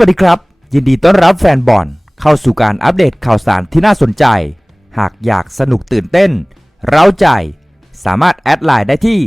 วัสดีครับ ยินดีต้อนรับแฟนบอลเข้าสู่การอัปเดตข่าวสารที่น่าสนใจ หากอยากสนุกตื่นเต้น เร้าใจ สามารถแอดไลน์ได้ที่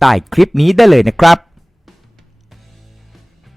ใต้คลิปนี้ได้เลยนะครับ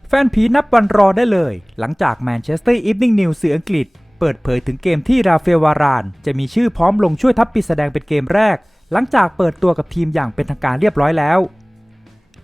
แฟนผีนับวันรอได้เลย หลังจากแมนเชสเตอร์อีฟนิ่งนิวสื่ออังกฤษ เปิดเผยถึงเกมที่ราเฟลวาราน จะมีชื่อพร้อมลงช่วยทัพปีแสดงเป็นเกมแรก หลังจากเปิดตัวกับทีมอย่างเป็นทางการเรียบร้อยแล้ว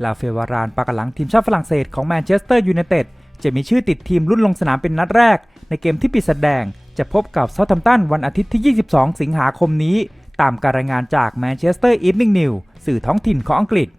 ลาเฟลวารานปากหลังทีมชาติฝรั่งเศสของแมนเชสเตอร์ยูไนเต็ด จะมีชื่อติดทีมรุ่นลงสนามเป็นนัดแรก ในเกมที่ปิดแสดง จะพบกับเซาท์แฮมตันวันอาทิตย์ที่ 22 สิงหาคมนี้ ตามการรายงานจากแมนเชสเตอร์อีฟนิงนิวสื่อท้องถิ่นของอังกฤษ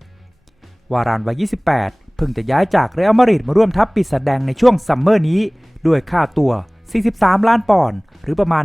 วารานวัย 28 เพิ่งจะย้ายจากเรอัลมาดริดมาร่วมทัพปิดแสดงในช่วงซัมเมอร์นี้ ด้วยค่าตัว 43 ล้านปอนด์หรือประมาณ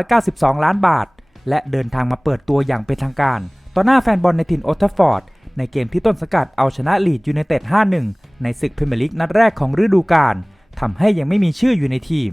1,892 ล้านบาท และเดินทางมาเปิดตัวอย่างเป็นทางการ ต่อหน้าแฟนบอลในถิ่นโอทัฟฟอร์ด ในเกมที่ต้นสกัดเอาชนะลีดยูไนเต็ด 5-1 ในศึกพรีเมียร์ลีกนัดแรกของฤดูกาลทำให้ยังไม่มีชื่ออยู่ในทีม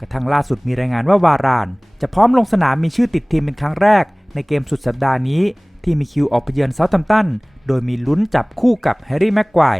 กระทั่งล่าสุดมีรายงานว่าวาราน จะพร้อมลงสนามมีชื่อติดทีมเป็นครั้งแรก ในเกมสุดสัปดาห์นี้ ที่มีคิวออกไปเยือนเซาท์แฮมตัน โดยมีลุ้นจับคู่กับแฮร์รี่แม็กควาย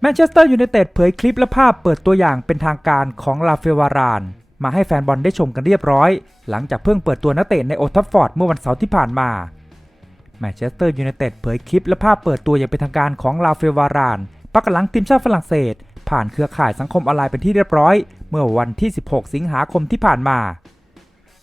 แมนเชสเตอร์ยูไนเต็ดเผยคลิปและภาพเปิดตัวอย่างเป็นทางการของลาเฟวาราน มาให้แฟนบอลได้ชมกันเรียบร้อย หลังจากเพิ่งเปิดตัวนักเตะในโอทัฟฟอร์ดเมื่อวันเสาร์ที่ผ่านมาแมนเชสเตอร์ยูไนเต็ดเผยคลิปและภาพเปิดตัวอย่างเป็นทางการของลาเฟวารานปักหลังทีมชาติฝรั่งเศส ผ่านเครือข่ายสังคมออนไลน์เป็นที่เรียบร้อย เมื่อวันที่ 16 สิงหาคมที่ผ่านมา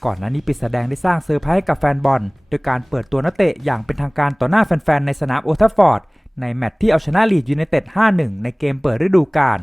ก่อนหน้านี้ปิดแสดงได้สร้างเซอร์ไพรส์ให้กับแฟนบอลโดยการเปิดตัวนักเตะอย่างเป็นทางการต่อหน้าแฟนๆในสนามโอทัฟฟอร์ดในแมตช์ที่เอาชนะลีดยูไนเต็ด 5-1 ในเกมเปิดฤดูกาล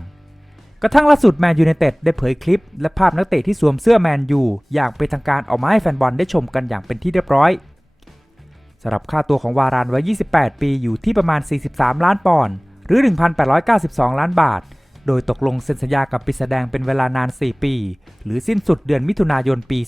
กระทั่งล่าสุดแมนยูไนเต็ดได้เผยคลิป และภาพนักเตะที่สวมเสื้อแมนยูอย่างเป็นทางการออกมาให้แฟนบอลได้ชมกันอย่างเป็นที่เรียบร้อยสำหรับค่าตัวของวารานไว้ 28 ปีอยู่ที่ประมาณ 43 ล้านปอนด์หรือ 1,892 ล้านบาท โดยตกลงเซ็นสัญญากับปิดแสดงเป็นเวลานาน 4 ปี หรือสิ้นสุดเดือนมิถุนายนปี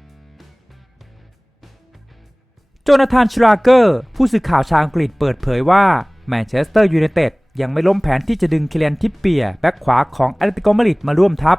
2025โจนาธานชราเกอร์ ผู้สื่อข่าวชาวอังกฤษเปิดเผยว่าแมนเชสเตอร์ยูไนเต็ด ยังไม่ล้มแผนที่จะดึงเคลียนทิปเปียร์แบ็กขวาของแอตเลติโกมาริดมาร่วมทัพ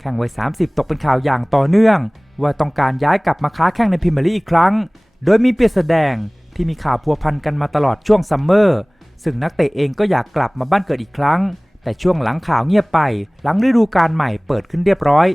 แข่งวัย 30 ตกเป็นข่าวอย่างต่อเนื่อง ว่าต้องการย้ายกลับมาค้าแข่งในพรีเมียร์ลีกอีกครั้ง โดยมีเปียแสดงที่มีข่าวพัวพันกันมาตลอดช่วงซัมเมอร์ ซึ่งนักเตะเองก็อยากกลับมาบ้านเกิดอีกครั้ง แต่ช่วงหลังข่าวเงียบไป หลังฤดูกาลใหม่เปิดขึ้นเรียบร้อย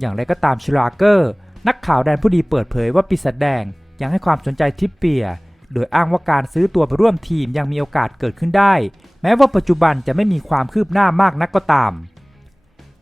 อย่างไรก็ตามชลาเกอร์ นักข่าวแดนผู้ดีเปิดเผยว่าปีศาจแดงยังให้ความสนใจทิปเปียร์ โดยอ้างว่าการซื้อตัวไปร่วมทีมยังมีโอกาสเกิดขึ้นได้ แม้ว่าปัจจุบันจะไม่มีความคืบหน้ามากนักก็ตาม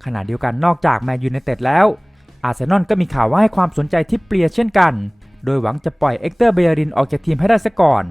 ขณะเดียวกันนอกจากแมนยูไนเต็ดแล้ว อาร์เซนอลก็มีข่าวว่าให้ความสนใจทิปเปียเช่นกัน โดยหวังจะปล่อยเอ็กเตอร์เบยรินออกจากทีมให้ได้ซะก่อน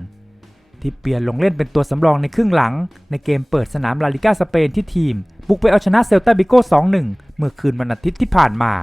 ทิปเปียลงเล่นเป็นตัวสำรองในครึ่งหลัง ในเกมเปิดสนามลาลิก้าสเปนที่ทีม บุกไปเอาชนะเซลตาบิโก้2-1 เมื่อคืนวันอาทิตย์ที่ผ่านมา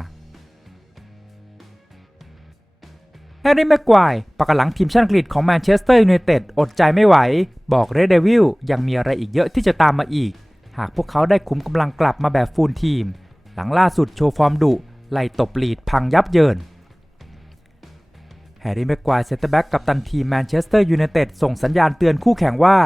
แฮร์รี่แม็กควายปากหลังทีมชาติอังกฤษของแมนเชสเตอร์ยูไนเต็ดอดใจไม่ไหว บอกเรดเดวิลยังมีอะไรอีกเยอะที่จะตามมาอีก หากพวกเขาได้ขุมกำลังกลับมาแบบฟูลทีม หลังล่าสุดโชว์ฟอร์มดุไล่ตบลีดพังยับเยินแฮร์รี่แม็กควายเซนเตอร์แบ็กกับตันทีมแมนเชสเตอร์ยูไนเต็ดส่งสัญญาณเตือนคู่แข่งว่า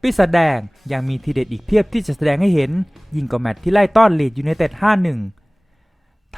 ปีศาจแดงยังมีทีเด็ดอีกเพียบที่จะแสดงให้เห็น ยิ่งกว่าแมตช์ที่ไล่ต้อนลีดยูไนเต็ด5-1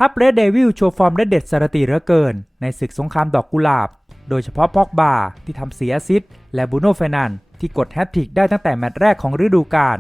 ทัพเรดเดวิลโชว์ฟอร์มได้เด็ดสรติเหลือเกิน ในศึกสงครามดอกกุหลาบ โดยเฉพาะพอกบาที่ทำเสียซิดและบูโนเฟนันที่กดแฮตทริกได้ตั้งแต่แมตช์แรกของฤดูกาล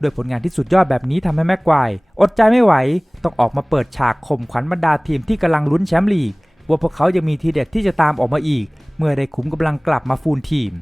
ด้วยผลงานที่สุดยอดแบบนี้ทำให้แม็กควอดใจไม่ไหว ต้องออกมาเปิดฉากข่มขวัญบรรดาทีมที่กำลังลุ้นแชมป์ลีก ว่าพวกเขายังมีทีเด็ดที่จะตามออกมาอีก เมื่อได้ขุมกำลังกลับมาฟูลทีม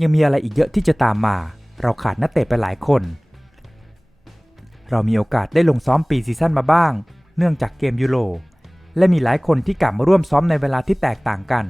ยังมีอะไรอีกเยอะที่จะตามมา เราขาดนักเตะไปหลายคน เรามีโอกาสได้ลงซ้อมปีซีซั่นมาบ้าง เนื่องจากเกมยูโร และมีหลายคนที่กลับมาร่วมซ้อมในเวลาที่แตกต่างกัน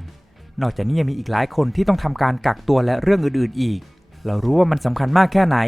นอกจากนี้ยังมีอีกหลายคนที่ต้องทำการกักตัวและเรื่องอื่นๆอีก เรารู้ว่ามันสำคัญมากแค่ไหน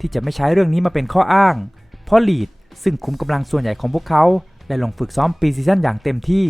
ที่จะไม่ใช้เรื่องนี้มาเป็นข้ออ้าง เพราะลีดซึ่งคุมกำลังส่วนใหญ่ของพวกเขาได้ลงฝึกซ้อมปีซีซั่นอย่างเต็มที่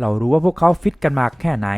เรารู้ว่าพวกเขาฟิตกันมากแค่ไหน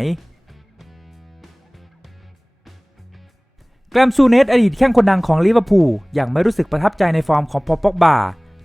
แกรมซูเนสอดีตแข้งคนดังของลิเวอร์พูลยังไม่รู้สึกประทับใจในฟอร์มของพอปอกบา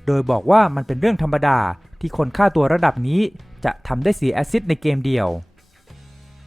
โดยบอกว่ามันเป็นเรื่องธรรมดาที่คนค่าตัวระดับนี้จะทำได้เสียแอซิสในเกมเดียว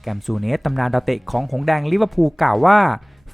แกรมซูเนสตำนานดาวเตะของหงแดงลิเวอร์พูลกล่าวว่า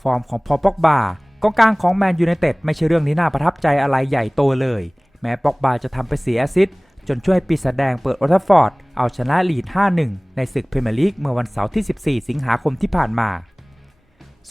ฟอร์มของพอปอกบากองกลางของแมนยูไนเต็ดไม่ใช่เรื่องที่น่าประทับใจอะไรใหญ่โตเลย แม้ปอกบาจะทำไปเสียแอซิสจนช่วยปีศาจแดงเปิดโอทัฟฟอร์ดเอาชนะลีด 5-1 ในศึกพรีเมียร์ลีกเมื่อวันเสาร์ที่ 14 สิงหาคมที่ผ่านมา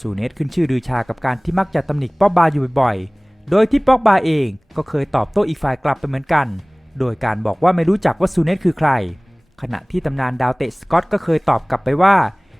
ซูเนสขึ้นชื่อรือชากับการที่มักจะตำหนิป๊อกบาอยู่บ่อยๆ โดยที่ป๊อกบาเองก็เคยตอบโต้อีกฝ่ายกลับไปเหมือนกัน โดยการบอกว่าไม่รู้จักว่าซูเนสคือใคร ขณะที่ตำนานดาวเตะสกอตก็เคยตอบกลับไปว่า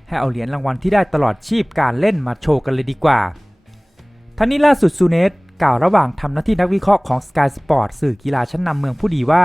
ให้เอาเหรียญรางวัลที่ได้ตลอดชีพการเล่นมาโชว์กันเลยดีกว่า ทั้งนี้ล่าสุดซูเนสกล่าวระหว่างทำหน้าที่นักวิเคราะห์ของ Sky Sport สื่อกีฬาชั้นนำเมืองผู้ดีว่า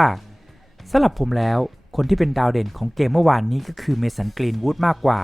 สำหรับผมแล้ว คนที่เป็นดาวเด่นของเกมเมื่อวานนี้ก็คือเมสันกรีนวูดมากกว่า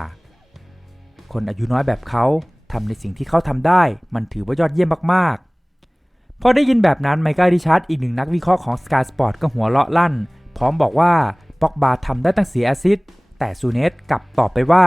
คนอายุน้อยแบบเขา ทำในสิ่งที่เขาทำได้ มันถือว่ายอดเยี่ยมมากๆ พอได้ยินแบบนั้นไมเคิลดิชาร์ดอีกหนึ่งนักวิเคราะห์ของ Sky Sport ก็หัวเราะลั่น พร้อมบอกว่าป็อกบาทำได้ตั้งเสียแอซิดแต่ซูเนสกลับตอบไปว่า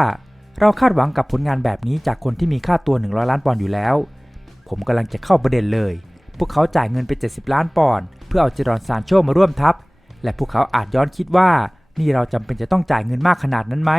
เราคาดหวังกับผลงานแบบนี้จากคนที่มีค่าตัว 100 ล้านปอนด์อยู่แล้ว ผมกำลังจะเข้าประเด็นเลย พวกเขาจ่ายเงินไป 70 ล้านปอนด์เพื่อเอาเจรอนซานโชมาร่วมทัพ และพวกเขาอาจย้อนคิดว่า นี่เราจำเป็นจะต้องจ่ายเงินมากขนาดนั้นไหม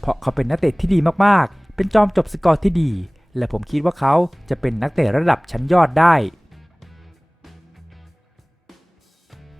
เพราะเขาเป็นนักเตะที่ดีมากๆ เป็นจอมจบสกอร์ที่ดี และผมคิดว่าเขาจะเป็นนักเตะระดับชั้นยอดได้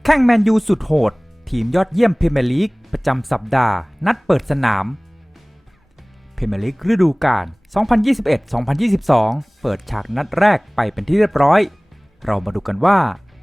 แข่งแมนยูสุดโหด ทีมยอดเยี่ยมพรีเมียร์ลีกประจำสัปดาห์ นัดเปิดสนามพรีเมียร์ลีกฤดูกาล 2021-2022 เปิดฉากนัดแรกไปเป็นที่เรียบร้อย เรามาดูกันว่า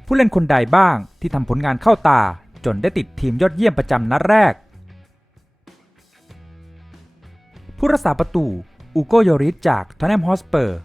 ผู้เล่นคนใดบ้างที่ทำผลงานเข้าตา จนได้ติดทีมยอดเยี่ยมประจำนัดแรก ผู้รักษาประตู อูโกโยริสจากทอนแนมฮอสเปอร์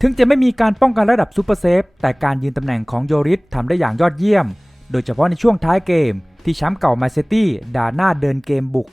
ถึงจะไม่มีการป้องกันระดับซูเปอร์เซฟ แต่การยืนตำแหน่งของโยริสทำได้อย่างยอดเยี่ยม โดยเฉพาะในช่วงท้ายเกม ที่แชมป์เก่ามาเซตี้ด่าหน้าเดินเกมบุก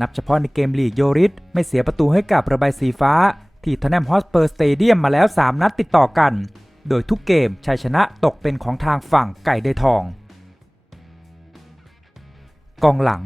นับเฉพาะในเกมลีกโยริสไม่เสียประตูให้กับระบายสีฟ้า ที่ทอนแนมฮอสเปอร์สเตเดียมมาแล้ว 3 นัดติดต่อกัน โดยทุกเกมชัยชนะตกเป็นของทางฝั่งไก่ได้ทอง กองหลัง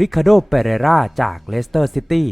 ริคาโด เปเรราจากเลสเตอร์ซิตี้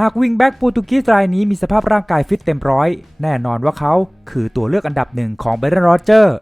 หากวิงแบ็กโปรตุเกสรายนี้มีสภาพร่างกายฟิตเต็มร้อย แน่นอนว่าเขาคือตัวเลือกอันดับหนึ่งของเบรนโรเจอร์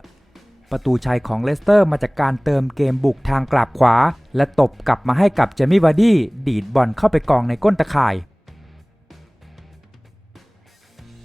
ประตูชัยของเลสเตอร์มาจากการเติมเกมบุกทางกลับขวา และตบกลับมาให้กับเจมี่วาร์ดี้ดีดบอลเข้าไปกองในก้นตะข่าย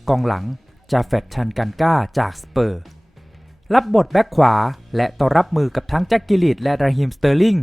กองหลังจาเฟตชันกันก้าจากสเปอร์ รับบทแบ็กขวา และต่อรับมือกับทั้งแจ็คกิลิตและราฮิมสเตอร์ลิง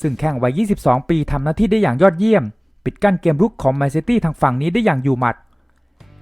ซึ่งแข่งวัย 22 ปีทำหน้าที่ได้อย่างยอดเยี่ยม ปิดกั้นเกมรุกของแมนซิตี้ทางฝั่งนี้ได้อย่างอยู่หมัด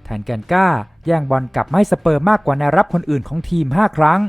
แทนแกนก้าแย่งบอลกลับมาให้สเปอร์มากกว่าแนวรับคนอื่นของทีม 5 ครั้ง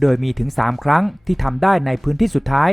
โดยมีถึง 3 ครั้งที่ทำได้ในพื้นที่สุดท้าย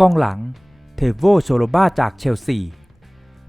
กองหลังเทโวโชโลบาจากเชลซี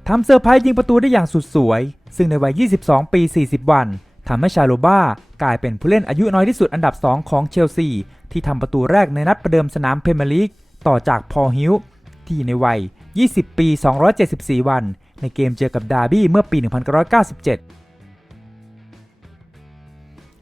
ทำเซอร์ไพรส์ยิงประตูได้อย่างสุดสวย ซึ่งในวัย 22 ปี 40 วันทำให้ชาโลบ้ากลายเป็นผู้เล่นอายุน้อยที่สุดอันดับ 2 ของเชลซี ที่ทำประตูแรกในนัดประเดิมสนามเพรเมียร์ลีก ต่อจากพอลฮิล ที่ในวัย 20 ปี 274 วัน ในเกมเจอกับดาร์บี้เมื่อปี 1997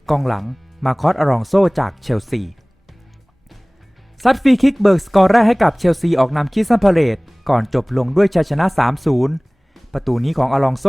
กองหลังมาคอสอารองโซจากเชลซีซัดฟรีคิกเบิร์กสกอร์แรกให้กับเชลซีออกนำคิสซันพาเลตก่อนจบลงด้วยชัยชนะ 3-0 ประตูนี้ของอารองโซ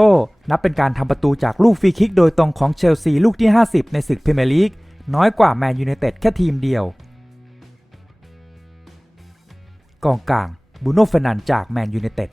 นับเป็นการทำประตูจากลูกฟรีคิกโดยตรงของเชลซีลูกที่ 50 ในศึกพรีเมียร์ลีก น้อยกว่าแมนยูไนเต็ดแค่ทีมเดียว กองกลาง บูโน่เฟนันจากแมนยูไนเต็ด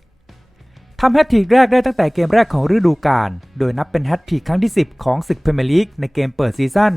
ทำแฮตทริกแรกได้ตั้งแต่เกมแรกของฤดูกาล โดยนับเป็นแฮตทริกครั้งที่ 10 ของศึกพรีเมียร์ลีกในเกมเปิดซีซั่น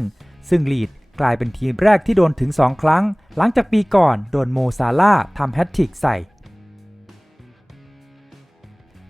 ซึ่งลีดกลายเป็นทีมแรกที่โดนถึง 2 ครั้ง หลังจากปีก่อนโดนโมซาล่าทำแฮตทริกใส่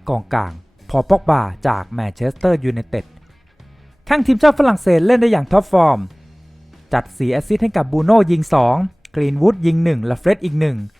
กองกลาง พอปอกบาจากแมนเชสเตอร์ยูไนเต็ดข้างทีมชาติฝรั่งเศสเล่นได้อย่างท็อปฟอร์ม จัด 4 แอสซิสต์ให้กับบูโน่ยิง 2 กรีนวูดยิง 1 และเฟร็ดอีก 1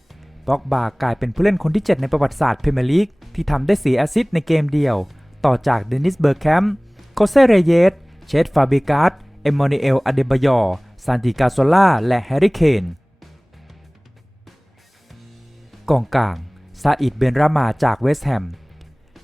บ็อกบากลายเป็นผู้เล่นคนที่ 7 ในประวัติศาสตร์พรีเมียร์ลีกที่ทำได้4แอสซิสต์ในเกมเดียว ต่อจากเดนิสเบอร์แคมป์โคเซเรเยส เชสฟาบิการ์ดเอมมานูเอลอเดบายอร์ซานติกาโซล่า และแฮร์รี่เคนกองกลางซาอิดเบนรามาจากเวสต์แฮม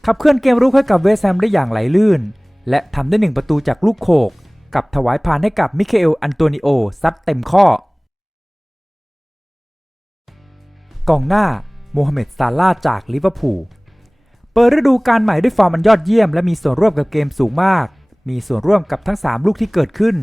ขับเคลื่อนเกมรุกให้กับเวสต์แฮมได้อย่างไหลลื่น และทำได้หนึ่งประตูจากลูกโขก กับถวายพานให้กับมิเคเอลอันโตนิโอซัดเต็มข้อ กองหน้าโมฮัมเหม็ดซาลาจากลิเวอร์พูลเปิดฤดูกาลใหม่ด้วยฟอร์มอันยอดเยี่ยม และมีส่วนร่วมกับเกมสูงมาก มีส่วนร่วมกับทั้ง 3 ลูกที่เกิดขึ้น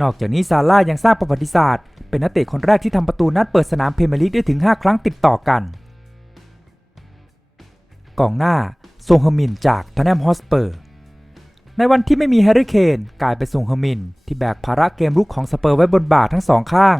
นอกจากนี้ซาลายังสร้างประวัติศาสตร์ เป็นนักเตะคนแรกที่ทำประตูนัดเปิดสนามเพรีเมียร์ลีกได้ถึง 5 ครั้งติดต่อกัน กองหน้าซงฮมินจากทอนแนมฮอสเปอร์ ในวันที่ไม่มีแฮร์รี่เคนกลายเป็นซงฮมิน ที่แบกภาระเกมรุกของสเปอร์ไว้บนบ่าทั้งสองข้าง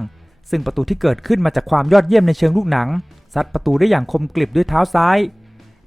ซึ่งประตูที่เกิดขึ้นมาจากความยอดเยี่ยมในเชิงลูกหนัง ซัดประตูได้อย่างคมกริบด้วยเท้าซ้าย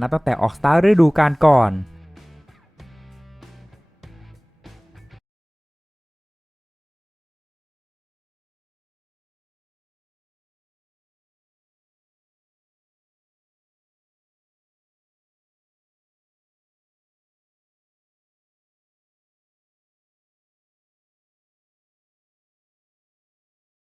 นับตั้งแต่ออกสตาร์ทฤดูกาลก่อน